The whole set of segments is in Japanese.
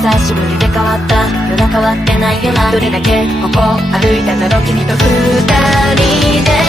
久しぶりで変わった。世の変わってないよな。どれだけここ歩いたんだろう君と二人で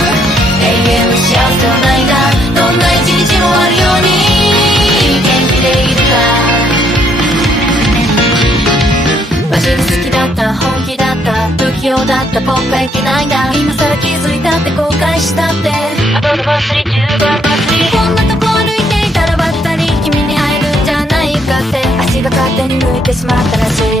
った本気だった不器用だった僕はいけないんだ。今さら気づいたって後悔したって。後の祭り中盤祭りこんなとこ歩いていたらばったり君に会えるんじゃないかって。足が勝手に向いてしまったらしい。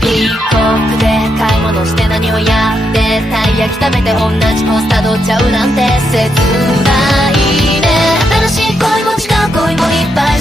ピーコックで買い物して何をやってたい焼き食べて同じコースたどっちゃうなんて切ないね。新しい恋も違う恋もいっぱい